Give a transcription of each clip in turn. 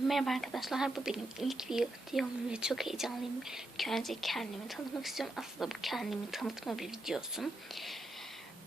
Merhaba arkadaşlar, bu benim ilk videom ve çok heyecanlıyım. İlk önce kendimi tanıtmak istiyorum. Aslında bu kendimi tanıtma bir videosu.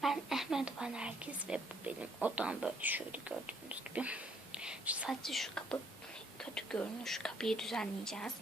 Ben Ahmet Van Ergiz ve bu benim odam böyle şöyle gördüğünüz gibi. Sadece şu kapı kötü görünüyor. Şu kapıyı düzenleyeceğiz.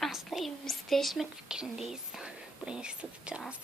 Aslında evimizi değiştirmek fikrindeyiz. Burayı satacağız.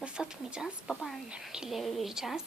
Ya satmayacağız. Babaannemkilere vereceğiz.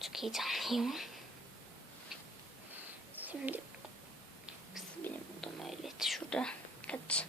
Çok heyecanlıyım. Şimdi burası benim odam öyle. Şurada kaç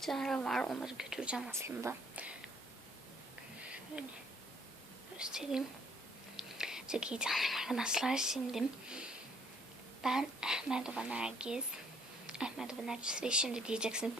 cara var. Onları götüreceğim aslında. Şöyle göstereyim. Çok heyecanlıyım arkadaşlar. Şimdi ben Ahmet Van Ergiz. Ahmet Van Ergiz ve şimdi diyeceksin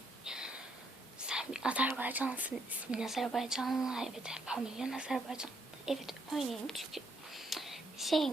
sen bir Azerbaycanlısın. ismin Azerbaycanlı. Evet familyen Azerbaycanlı. Evet öyleyim çünkü şey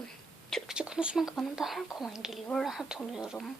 Türkçe konuşmak bana daha kolay geliyor. Rahat oluyorum.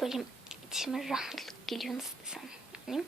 Böyle içime rahatlık geliyor nasıl desem. Yani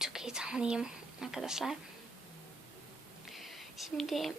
çok heyecanlıyım arkadaşlar. Şimdi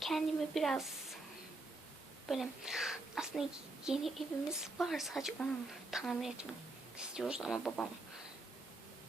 kendimi biraz böyle aslında yeni evimiz var sadece onu tamir etmek istiyoruz ama babam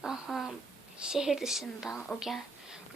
aha şehir dışında o gel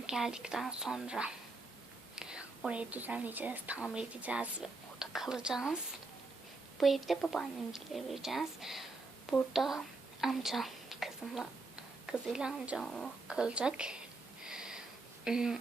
o geldikten sonra Orayı düzenleyeceğiz, tamir edeceğiz ve orada kalacağız. Bu evde babaannemgilere vereceğiz. Burada amca kızımla kızıyla amca kalacak. Hmm,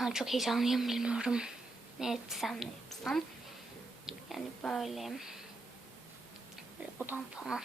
Yani çok heyecanlıyım bilmiyorum. Ne etsem ne yapsam. Yani böyle böyle odam falan.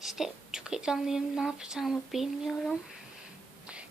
İşte çok heyecanlıyım. Ne yapacağımı bilmiyorum.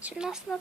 Şimdi aslında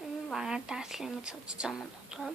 dersim var. Derslerimi çalışacağım ondan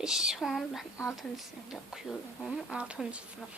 Ve şu an ben 6. sınıfta okuyorum. 6. sınıf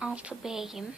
6B'yim.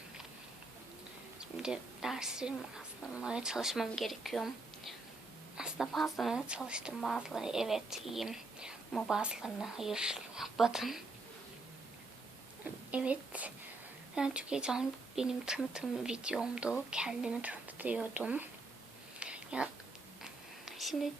Şimdi derslerim aslında çalışmam gerekiyor. Aslında bazılarına çalıştım. Bazıları evet iyiyim. Ama bazılarına hayır yapmadım. Evet. Yani çok heyecanlı benim tanıtım videomdu. Kendimi tanıtıyordum. Ya şimdi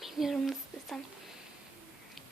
bilmiyorum nasıl desem.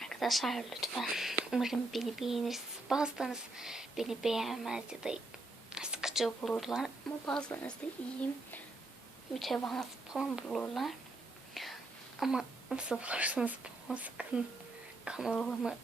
Arkadaşlar lütfen umarım beni beğenirsiniz. Bazılarınız beni beğenmez ya da sıkıcı bulurlar. Ama bazılarınız da iyiyim. Mütevazı falan bulurlar. Ama nasıl bulursunuz bunu sakın kanalımı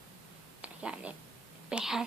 yani beğen.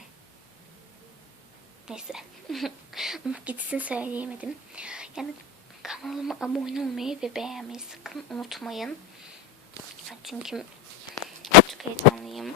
Neyse. Gitsin söyleyemedim. Yani Kanalıma abone olmayı ve beğenmeyi sakın unutmayın. Çünkü çok heyecanlıyım.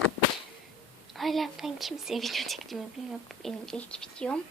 Hala ben kimseye video çektiğimi bilmiyorum. Benim ilk videom.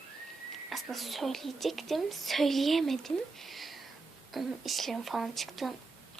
Aslında söyleyecektim. Söyleyemedim. İşlerim falan çıktı.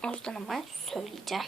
O yüzden ama söyleyeceğim.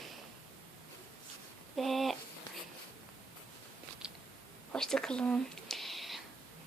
Ve hoşçakalın.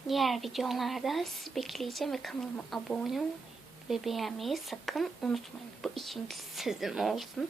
Diğer videolarda sizi bekleyeceğim ve kanalıma abone olmayı ve beğenmeyi sakın unutmayın. Bu ikinci sözüm olsun.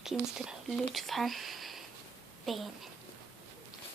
İkincisi lütfen beğenin.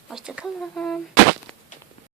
Hoşçakalın.